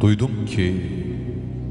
Duydum ki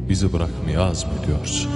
bizi bırakmaya azmediyorsun.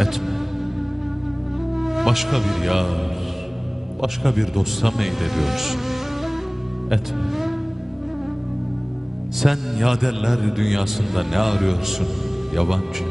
Etme. Başka bir yar, başka bir dosta meylediyorsun. Etme. Sen yaderler dünyasında ne arıyorsun yabancı?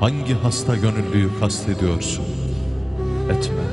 Hangi hasta gönüllüyü kastediyorsun? Etme.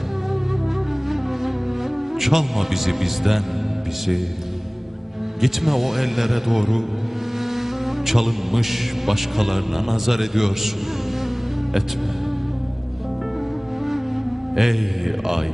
Çalma bizi bizden, bizi. Gitme o ellere doğru. Çalınmış başkalarına nazar ediyorsun. Etme. Ey ay,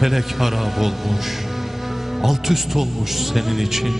felek harap olmuş, alt üst olmuş senin için.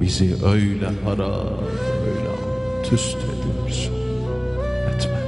Bizi öyle harap, öyle alt üst ediyorsun. Etme.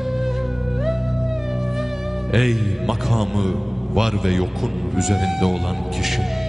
Ey makamı var ve yokun üzerinde olan kişi.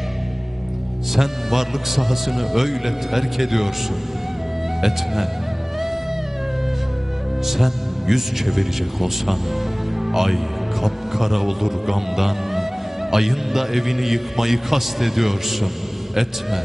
Sen varlık sahasını öyle terk ediyorsun. Etme. Sen yüz çevirecek olsan ay kapkara olur gamdan. Ayın da evini yıkmayı kastediyorsun. Etme.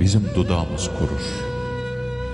Bizim dudağımız kurur.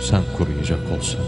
Sen kuruyacak olsan.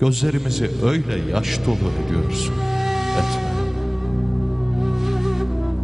Gözlerimizi öyle yaş dolu ediyorsun. Etme.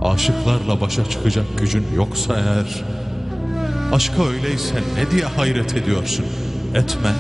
Aşıklarla başa çıkacak gücün yoksa eğer, aşka öyleyse ne diye hayret ediyorsun? Etme.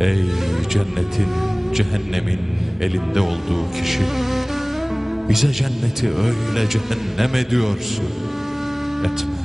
Ey cennetin, cehennemin elinde olduğu kişi, bize cenneti öyle cehennem ediyorsun. Etme.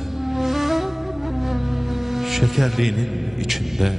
Şekerliğinin içinde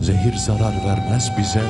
zehir zarar vermez bize.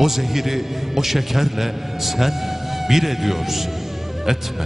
O zehiri o şekerle sen bir ediyorsun. Etme.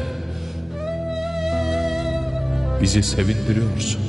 Bizi sevindiriyorsun.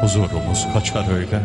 Huzurumuz kaçar öyle.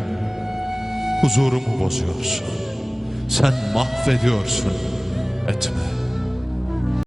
Huzurumu bozuyorsun. Sen mahvediyorsun. Etme.